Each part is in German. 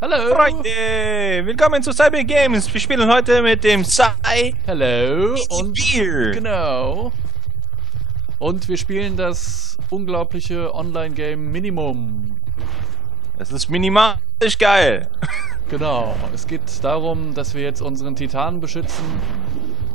Hallo. Freunde, willkommen zu Cyber Games. Wir spielen heute mit dem Cy Hallo. Und Beer. genau. Und wir spielen das unglaubliche Online-Game Minimum. Das ist minimalisch geil. Genau. Es geht darum, dass wir jetzt unseren Titanen beschützen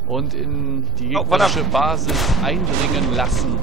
und in die Oh, gegnerische Basis eindringen lassen.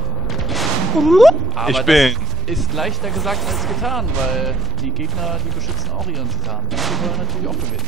Aber Ich bin- ist leichter gesagt als getan, weil die Gegner, die beschützen auch ihren Titanen. Die wollen natürlich auch gewinnen.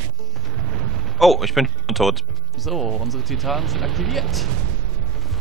Oh, ich bin tot. So, unsere Titanen sind aktiviert.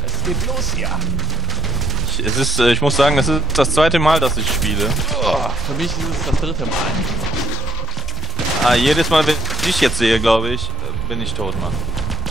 Es geht los hier. Ich, es ist, äh, ich muss sagen, es ist das zweite Mal, dass ich spiele. Oh, für mich ist es das dritte Mal. Ah, jedes Mal, wenn ich jetzt sehe, glaube ich, äh, bin ich tot, Mann.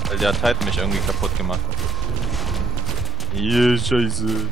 Weil der Titan mich irgendwie kaputt gemacht hat. Yeah, scheiße.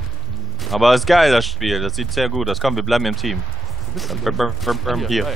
Aber es ist geil, das Spiel. Das sieht sehr gut aus. Komm, wir bleiben im Team. Brr, brr, brr, Hier, Hier. hi.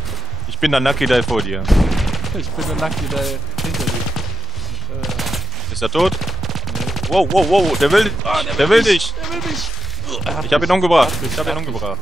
Ich bin der Nucky Dive vor dir. Ich bin der Nackte da hinter dir. Äh, Ist er tot? Wow, wow, wow, der will, der will dich. Er will hat Ich hab ihn umgebracht. Ich hab ihn umgebracht.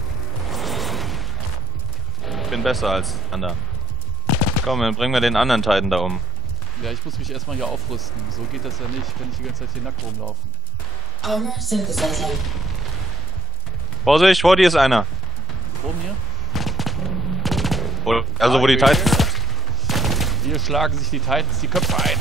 Ich bin besser als die anderen. Komm, dann bringen wir den anderen Titan da um. Ja, ich muss mich erstmal hier aufrüsten. So geht das ja nicht, wenn ich die ganze Zeit hier nackt rumlaufe. Armor synthesizing. Vorsicht, vor dir ist einer. Mir? Wo- Also wo die Titans... Hier schlagen sich die Titans die Köpfe ein.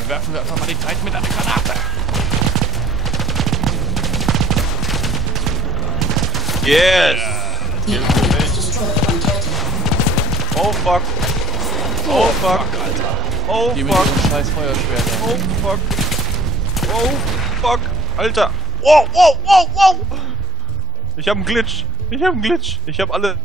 Dann werfen wir einfach mal den Titan mit einer Granate. Yes! Titan. Oh fuck. Oh fuck. Oh Die mit fuck. scheiß Feuerschwertern. Oh fuck. Oh fuck. Alter. Wow, wow, wow, wow. Ich hab einen Glitch. Ich hab einen Glitch. Ich hab alle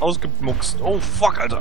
ausgemuckst. Oh fuck, Alter.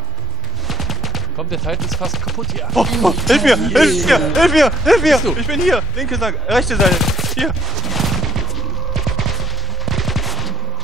Kommt, der Titan ist fast kaputt hier. Oh, oh, hilf mir, hilf mir, hilf mir, hilf mir. Ich bin hier. Linke Seite, rechte Seite. Hier.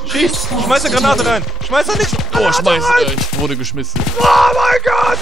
Schieß. Schmeiß eine Granate rein. Schmeiß da nicht. Oh, Granate schmeiß. rein. Äh, ich wurde geschmissen. Oh mein Gott.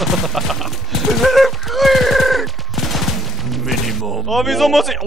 Wir sind im Krieg. Minimum. Oh, wieso muss ich...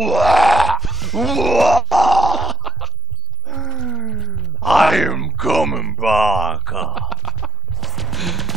Uah! Uah! I'm coming back.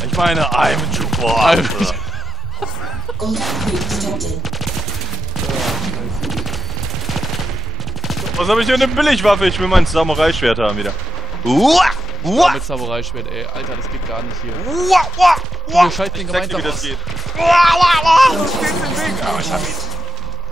Ich meine, I'm Chewbacca. Was habe ich hier eine Billigwaffe? Ich will mein Samurai-Schwert haben wieder. Uah! Uah! Mit Samurai-Schwert, ey. Alter, das geht gar nicht hier. Uah! Uah! Uah! Wir schalten den Ich zeig dir, gemeinsam wie das geht. Uah! Uah! Uah! Weg. Ah, ich hab ihn.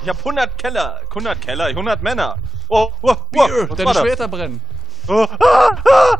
Ich hab 100 Keller. 100 Keller, 100 Männer. Oh, oh, oh. Bier, Was deine? Schwerter brennen. Oh. Ah, ah,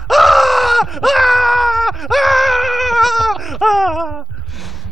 ah.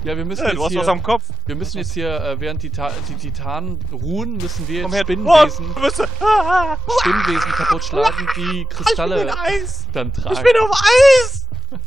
Ja, wir müssen Hey, jetzt du hast hier, was am Kopf. wir müssen jetzt hier, äh, während die, Ta die Titanen ruhen, müssen wir jetzt. Spinnenwesen, Oh, Spinnenwesen kaputt schlagen, die Kristalle Ich bin dann tragen. Ich bin auf Eis. Ich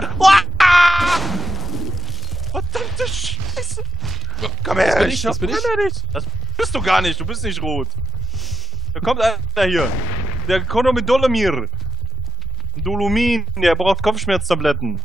bin auf Eis. Verdammte Scheiße. Komm her, Das bin ich, das bin ich. Das bist du gar nicht, du bist nicht rot. Da kommt einer hier. Der kommt mit Dolomir. Dolomin, der braucht Kopfschmerztabletten.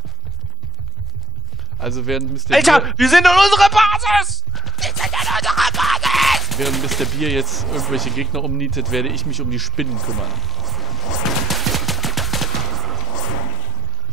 Also während Mr. Alter, Bier, wir sind in unserer Basis! Wir sind in unserer Basis! während Mr. Bier jetzt irgendwelche Gegner umnietet, werde ich mich um die Spinnen kümmern.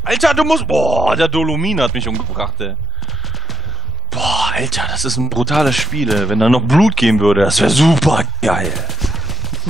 Alter, du musst... Boah, der Dolomin hat mich umgebracht, ey. Boah, Alter, das ist ein brutales Spiel, ey. Wenn da noch Blut geben würde, das wäre super geil.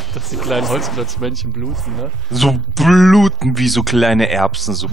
Dass die kleinen Holzklötzmännchen bluten, ne? So bluten wie so kleine Erbsen, so...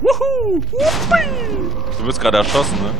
Wuhu! Du wirst gerade erschossen, ne?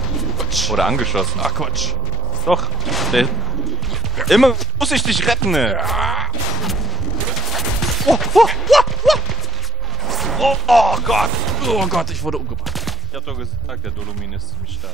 Oder angeschossen. Ach Quatsch. Doch. Der... Immer muss ich dich retten, ne? Oh, oh, oh, oh. Oh, oh Gott! Oh Gott, ich wurde umgebracht. Ich hab doch gesagt, der Dolomin ist ziemlich stark.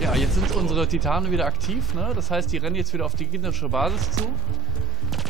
Ja, jetzt sind unsere Titanen wieder aktiv, ne? Das heißt, die rennen jetzt wieder auf die gegnerische Basis zu,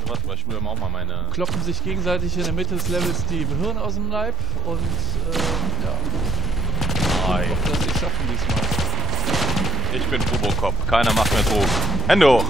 Warte mal, ich will auch mal meine... kloppen sich gegenseitig in der Mitte des Levels die Behirn aus dem Leib und äh, ja, Ei. ob das sie schaffen diesmal. Ich bin Robocop. Keiner macht mehr Drogen. Hände hoch!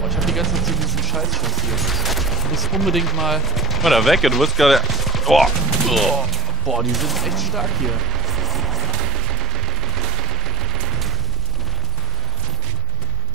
Boah, ich hab die ganze Zeit diesen Scheißschuss hier. Ich muss unbedingt mal. Mal da weg, du wirst gerade... Oh. oh. Boah, die sind echt stark hier.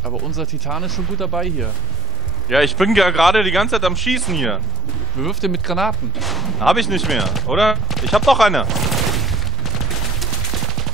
Aber unser Titan ist schon gut dabei hier. Ja, ich bin ja gerade die ganze Zeit am Schießen hier. Bewirft den mit Granaten. Hab ich nicht mehr, oder? Ich hab doch eine.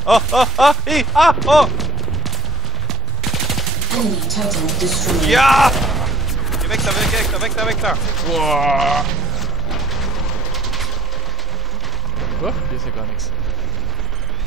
Oh, oh, oh, hi, ah, oh. Ja! Geh weg da, weg, weg da, weg da, weg da. Boah. Oh, hier ist ja gar nichts.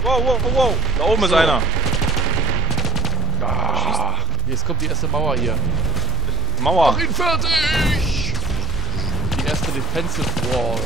Wow, wow, wow, wow. Da oben ist So. einer. Ah, jetzt kommt die erste Mauer hier. Mauer. Mach ihn fertig! Die erste Defensive Wall.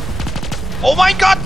Oh mein Gott!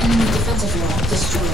Enemy defensive wall destroyed.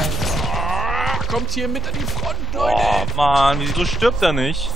Ah, kommt hier mit an die Front, Leute! Oh Mann, wieso stirbt er nicht?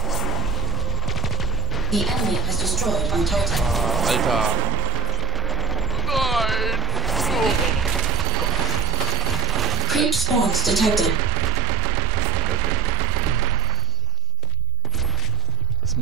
The enemy has destroyed our Titan. Alter. Nein! Creep spawns detected.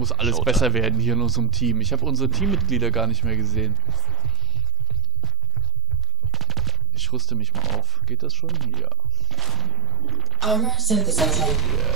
Muss alles Showtime. besser werden hier in unserem Team. Ich habe unsere Teammitglieder gar nicht mehr gesehen. Ich rüste mich mal auf. Geht das schon? Ja. Armor synthesizer.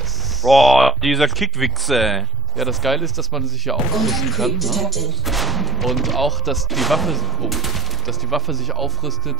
Yes. Oh, dieser Kickwichse. Ja, das Geile ist, dass man sich hier aufrüsten kann. Ne? Und auch, dass die Waffe, oh, dass die Waffe sich aufrüstet,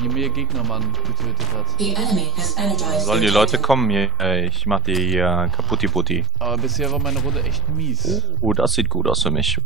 je mehr Gegner man getötet hat. Sollen die Leute kommen hier? Ich mach die hier kaputti putti. Aber bisher war meine Runde echt mies. Oh, das sieht gut aus für mich.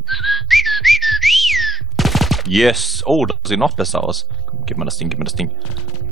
Yes. Oh, das sieht noch besser aus. Komm, Gib mir das Ding, gib mir das Ding.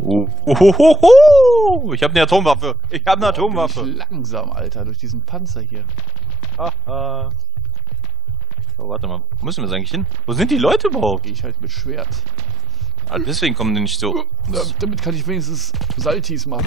Oh, Uhuhuhu. Ich habe eine Atomwaffe. Ich habe eine Bin Atomwaffe. ich langsam, Alter, durch diesen Panzer hier. Haha. Oh, warte mal. Wo müssen wir eigentlich hin? Wo sind die Leute überhaupt? Geh ich halt mit Schwert. Ah, deswegen kommen die nicht so. Da, damit kann ich wenigstens Saltis machen.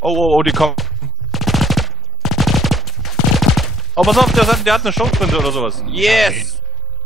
Oh, oh, oh, die kommen. Oh, pass auf, der, hat- der hat eine Schrotflinte oder sowas. Yes!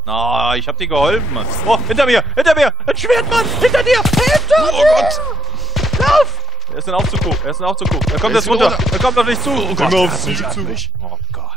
Na, ich hab dir geholfen, Mann. Oh, hinter mir, hinter mir! Ein Schwert, Mann! Hinter dir! Hinter Oh dir! Gott! Lauf! Er ist ein Aufzug hoch, er ist ein Aufzug hoch. Er kommt Er jetzt runter, runter. er kommt auf dich zu. Oh Gott, Komm er auf mich, zu. Oh Gott.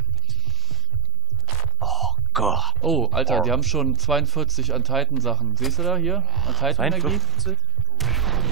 Oh Gott. Oh, Alter, Oh. die haben schon 42 an Titan-Sachen. Siehst du da hier? An Titan-Energie? 52?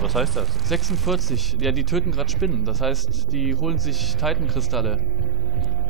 Was heißt das? 46. Ja, die töten gerade Spinnen. Das heißt, die holen sich Titan-Kristalle.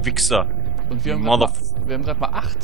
Wichser. Und wir haben gerade mal, wir haben grad mal 8.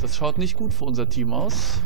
Das schaut nicht gut für unser Team aus.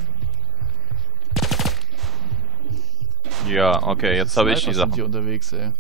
Ja, okay, jetzt habe ich die Sniper sind hier unterwegs, ey.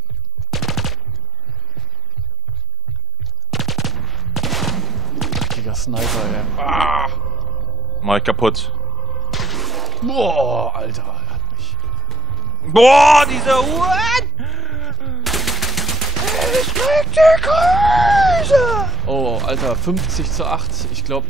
Richtiger Sniper, ey. Ah! Mach ich kaputt. Boah, Alter, er hat mich. Boah, dieser What? Ich krieg die Krise! Oh, Alter, 50 zu 8. Ich glaube,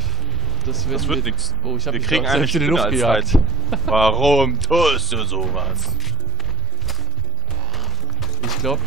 das wird. Das wird nix. Oh, ich habe Wir kriegen eine selbst in die Luft gejagt. Warum tust du sowas? Ich glaube,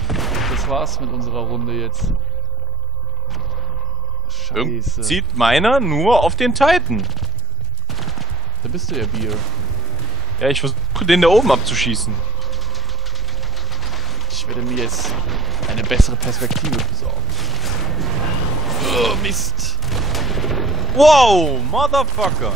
das war's mit unserer Runde jetzt. Irgend Scheiße. zieht meiner nur auf den Titan. Da bist du ja, Bier. Ja, ich versuche den da oben abzuschießen. Ich werde mir jetzt eine bessere Perspektive besorgen. Oh, Mist. Wow, Motherfucker.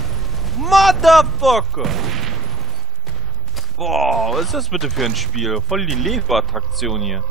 Motherfucker. Boah, was ist das bitte für ein Spiel? Voll die Lego-Attraktion hier.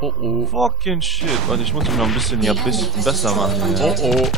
Oh oh. Fucking shit. Warte, ich muss mich noch ein bisschen hier ein bisschen besser machen. Hier. Oh oh.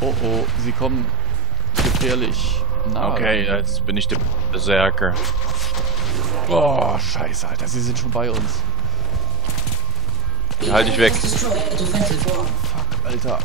Oh oh. Sie kommen gefährlich nahe. Okay, jetzt bin ich der Berserker. Oh, scheiße, Alter. Sie sind schon bei uns. Halt dich weg. Fuck, Alter.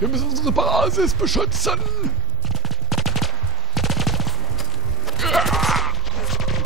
Wir müssen unsere Basis beschützen.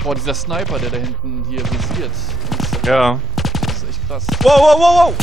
Boah, dieser Sniper, der da hinten hier visiert. Das Ja. das ist echt krass. Wow, wow, wow, wow!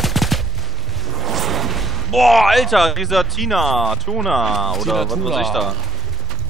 Boah, Alter, dieser Tina, Tuna, oder Tina was Tuna. weiß ich da.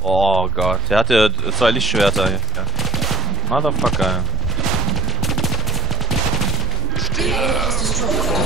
Oh Gott, der hatte zwei Lichtschwerter. hier. Motherfucker.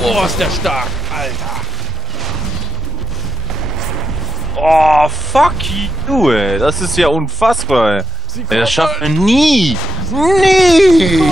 Boah, ist der stark, Alter. Oh, fuck you, ey. Das ist ja unfassbar. ey. Das schafft er kommen. nie. Nie.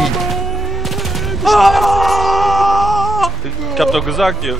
Ah! Ich hab doch gesagt hier.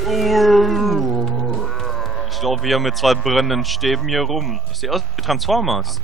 Ich glaube, wir haben mit zwei brennenden Stäben hier rum. Ich sehe aus wie Transformers.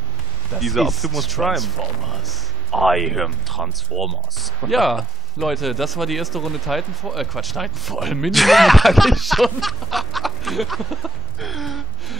Das Dieser ist Optimus Prime. Transformers. I am Transformers. Ja, Leute, das war die erste Runde Titanfall. Äh, Quatsch, Titanfall. Minimum sag ich schon.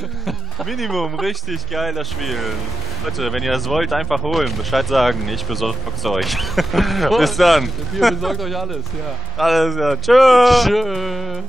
Minimum, richtig geiler Spiel. Leute, wenn ihr das wollt, einfach holen. Bescheid sagen, ich besorg's euch. Bis dann. Wir besorgt euch alles, ja. Alles ja. Tschüss. Tschö.